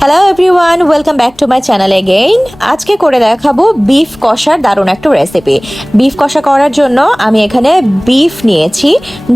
Hello everyone welcome back to my channel again আজকে করে দেখাবো বিফ কষার দারুণ একটা রেসিপি বিফ কষা করার জন্য আমি এখানে বিফ নিয়েছি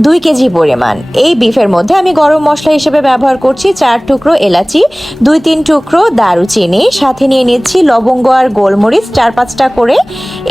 দুই কেজি পরিমাণ। এই বিফের মধ্যে আমি গরম মশলা হিসেবে ব্যবহার করছি চার টুকরো এলাচি, দুই তিন টুকরো দারুচিনি, সাথে নিয়ে নিচ্ছি লবঙ্গ আর গোলমরিচ চার পাঁচটা করে।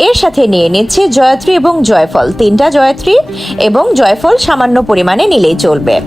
এর সাথে নিয়ে নিচ্ছি জয়ত্রী এবং জয়ফল, তিনটা জয়ত্রী এবং জয়ফল সামান্য পরিমাণে নিলেই চলবে।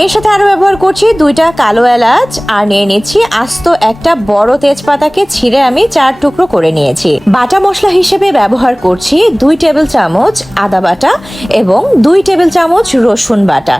এর সাথে আরও ব্যবহার করছি দুইটা কালো এলাচ, আর নিয়ে নিচ্ছি আস্ত একটা বড় তেজপাতাকে ছিঁড়ে আমি চার টুকরো করে নিয়েছি। বাটা মশলা হিসেবে ব্যবহার করছি দুই টেবিল চামচ আদা বাটা এবং দুই টেবিল চামচ রসুন বাটা।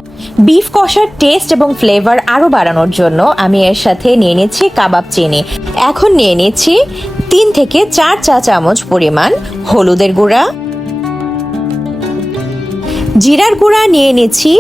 বিফ কষার টেস্ট এবং ফ্লেভার আরও বাড়ানোর জন্য আমি এর সাথে নিয়ে নিচ্ছি কাবাব চিনি। এখন নিয়ে নিচ্ছি তিন থেকে চার চা চামচ পরিমাণ হলুদের গুঁড়া। জিরার গুঁড়া নিয়ে নিচ্ছি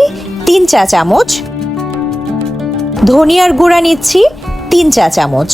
তিন চা চামচ। ধনিয়ার গুঁড়া নিচ্ছি তিন চা চামচ।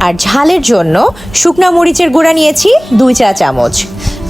আর ঝালের জন্য শুকনা মরিচের গুঁড়া নিয়েছি দুই চা চামচ।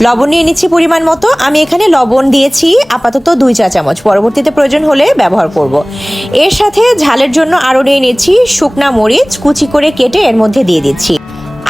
লবণ নিয়ে নিচ্ছি পরিমাণ মতো। আমি এখানে লবণ দিয়েছি আপাতত দুই চা চামচ। পরবর্তীতে প্রয়োজন হলে ব্যবহার করব। এর সাথে ঝালের জন্য আরও নিয়ে নিচ্ছি শুকনা মরিচ। কুচি করে কেটে এর মধ্যে দিয়ে দিচ্ছি।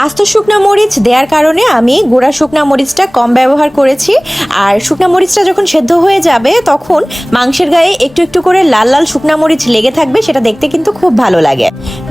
আস্ত শুকনা মরিচ দেওয়ার কারণে আমি গুঁড়া শুকনা মরিচটা কম ব্যবহার করেছি। আর শুকনা মরিচটা যখন সেদ্ধ হয়ে যাবে, তখন মাংসের গায়ে একটু একটু করে লাল লাল শুকনা মরিচ লেগে থাকবে, সেটা দেখতে কিন্তু খুব ভালো লাগে।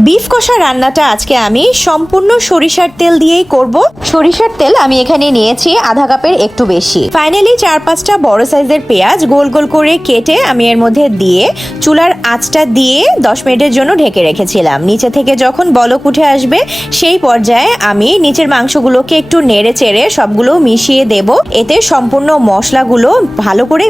বিফ কষা রান্নাটা আজকে আমি সম্পূর্ণ সরিষার তেল দিয়েই করব। সরিষার তেল আমি এখানে নিয়েছি আধা কাপের একটু বেশি। ফাইনালি চার পাঁচটা বড় সাইজের পেঁয়াজ গোল গোল করে কেটে আমি এর মধ্যে দিয়ে চুলার আঁচটা দিয়ে দশ মিনিটের জন্য ঢেকে রেখেছিলাম। নিচে থেকে যখন বলক উঠে আসবে, সেই পর্যায়ে আমি নিচের মাংসগুলোকে একটু নেড়ে চেড়ে সবগুলো মিশিয়ে দেব। এতে সম্পূর্ণ মশলাগুলো ভালো করে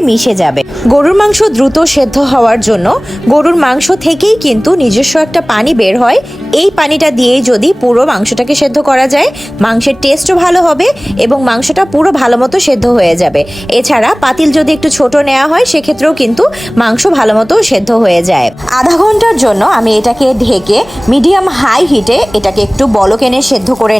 মিশে যাবে। গরুর মাংস দ্রুত সেদ্ধ হওয়ার জন্য গরুর মাংস থেকেই কিন্তু নিজস্ব একটা পানি বের হয়। এই পানিটা দিয়ে যদি পুরো মাংসটাকে সেদ্ধ করা যায়, মাংসের টেস্টও ভালো হবে এবং মাংসটা পুরো ভালো মতো সেদ্ধ হয়ে যাবে। এছাড়া পাতিল যদি একটু ছোট নেওয়া হয়, সেক্ষেত্রেও কিন্তু মাংস ভালো মতো সেদ্ধ হয়ে যায়। আধা ঘণ্টার জন্য আমি এটাকে ঢেকে মিডিয়াম হাই হিটে এটাকে একটু বলক এনে সেদ্ধ করে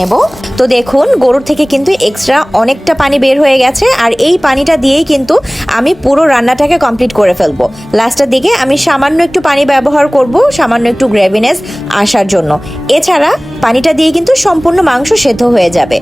নেব। তো দেখুন, গরুর থেকে কিন্তু এক্সট্রা অনেকটা পানি বের হয়ে গেছে আর এই পানিটা দিয়েই কিন্তু আমি পুরো রান্নাটাকে কমপ্লিট করে ফেলব। লাস্টের দিকে আমি সামান্য একটু পানি ব্যবহার করব, সামান্য একটু গ্রেভিনেস আসার জন্য। এছাড়া পানিটা দিয়ে কিন্তু সম্পূর্ণ মাংস সেদ্ধ হয়ে যাবে।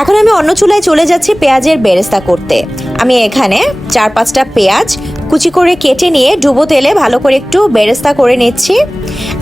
এখন আমি অন্য চুলায় চলে যাচ্ছি পেঁয়াজের বেরেস্তা করতে। আমি এখানে চার পাঁচটা পেঁয়াজ কুচি করে কেটে নিয়ে ডুবো তেলে ভালো করে একটু বেরেস্তা করে নিচ্ছি।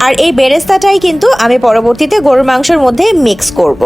আর এই বেরেস্তাটাই কিন্তু আমি পরবর্তীতে গরুর মাংসের মধ্যে মিক্স করব।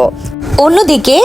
অন্যদিকে,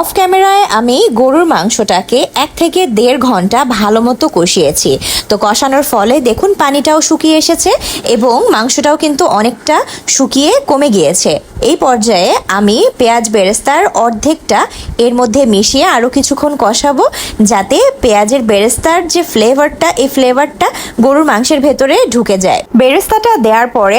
অফ ক্যামেরায় আমি গরুর মাংসটাকে এক থেকে দেড় ঘণ্টা ভালো মতো কষিয়েছি। তো কষানোর ফলে দেখুন পানিটাও শুকিয়ে এসেছে এবং মাংসটাও কিন্তু অনেকটা শুকিয়ে কমে গিয়েছে। এই পর্যায়ে আমি পেঁয়াজ বেরেস্তার অর্ধেকটা এর মধ্যে মিশিয়ে আরও কিছুক্ষণ কষাবো যাতে পেঁয়াজের বেরেস্তার যে ফ্লেভারটা, এই ফ্লেভারটা গরুর মাংসের ভেতরে ঢুকে যায়। বেরেস্তাটা দেওয়ার পরে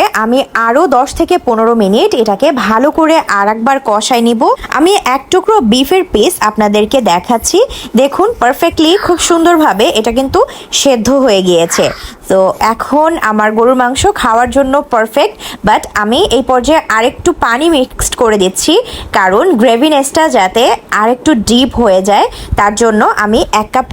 আমি আরও দশ থেকে পনেরো মিনিট এটাকে ভালো করে আর একবার কষাই নিব। আমি এক টুকরো বিফের পিস আপনাদেরকে দেখাচ্ছি। দেখুন পারফেক্টলি খুব সুন্দরভাবে এটা কিন্তু সেদ্ধ হয়ে গিয়েছে। তো এখন আমার গরুর মাংস খাওয়ার জন্য পারফেক্ট বাট আমি এই পর্যায়ে আরেকটু পানি মিক্সড করে দিচ্ছি। কারণ গ্রেভিনেসটা যাতে আরেকটু ডিপ হয়ে যায়, তার জন্য আমি এক কাপ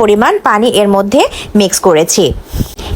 পরিমাণ পানি এর মধ্যে মিক্স করেছি।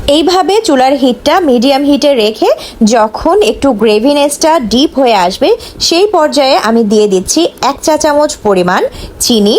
এইভাবে চুলার হিটটা মিডিয়াম হিটে রেখে যখন একটু গ্রেভিনেসটা ডিপ হয়ে আসবে, সেই পর্যায়ে আমি দিয়ে দিচ্ছি এক চা চামচ পরিমাণ চিনি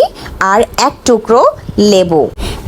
আর এক টুকরো লেবু।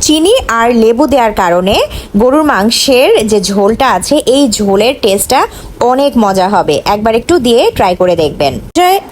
চিনি আর লেবু দেওয়ার কারণে গরুর মাংসের যে ঝোলটা আছে, এই ঝোলের টেস্টটা অনেক মজা হবে। একবার একটু দিয়ে ট্রাই করে দেখবেন।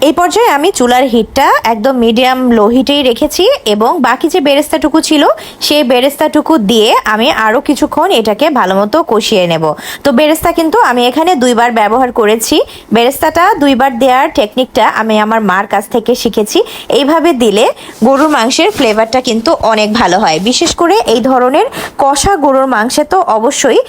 এই পর্যায়ে আমি চুলার হিটটা একদম মিডিয়াম লো হিটেই রেখেছি এবং বাকি যে বেরেস্তাটুকু ছিল, সেই বেরেস্তাটুকু দিয়ে আমি আরও কিছুক্ষণ এটাকে ভালো মতো কষিয়ে নেব। তো বেরেস্তা কিন্তু আমি এখানে দুইবার ব্যবহার করেছি। বেরেস্তাটা দুইবার দেওয়ার টেকনিকটা আমি আমার মার কাছ থেকে শিখেছি। এইভাবে দিলে গরুর মাংসের ফ্লেভারটা কিন্তু অনেক ভালো হয়। বিশেষ করে এই ধরনের কষা গরুর মাংসে তো অবশ্যই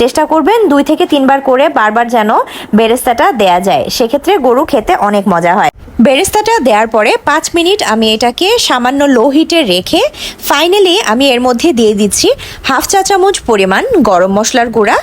চেষ্টা করবেন দুই থেকে তিনবার করে বারবার যেন বেরেস্তাটা দেয়া যায়। সেক্ষেত্রে গরু খেতে অনেক মজা হয়। বেরেস্তাটা দেওয়ার পরে পাঁচ মিনিট আমি এটাকে সামান্য লো হিটে রেখে ফাইনালি আমি এর মধ্যে দিয়ে দিচ্ছি হাফ চা চামচ পরিমাণ গরম মশলার গুঁড়া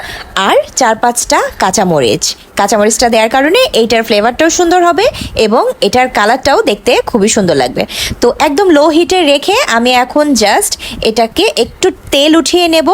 আর চার পাঁচটা কাঁচামরিচ। কাঁচামরিচটা দেওয়ার কারণে এইটার ফ্লেভারটাও সুন্দর হবে এবং এটার কালারটাও দেখতে খুবই সুন্দর লাগবে। তো একদম লো হিটে রেখে আমি এখন জাস্ট এটাকে একটু তেল উঠিয়ে নেব।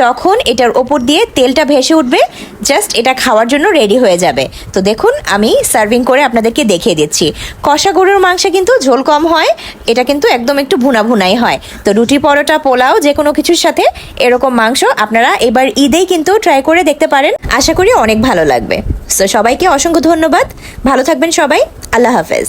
যখন এটার ওপর দিয়ে তেলটা ভেসে উঠবে, জাস্ট এটা খাওয়ার জন্য রেডি হয়ে যাবে। তো দেখুন, আমি সার্ভিং করে আপনাদেরকে দেখিয়ে দিচ্ছি। কষা গরুর মাংসে কিন্তু ঝোল কম হয়, এটা কিন্তু একদম একটু ভুনা ভুনাই হয়। তো রুটি, পরোটা, পোলাও, যে কোনো কিছুর সাথে এরকম মাংস আপনারা এবার ঈদেই কিন্তু ট্রাই করে দেখতে পারেন। আশা করি অনেক ভালো লাগবে। সো সবাইকে অসংখ্য ধন্যবাদ। ভালো থাকবেন সবাই। আল্লাহ হাফেজ।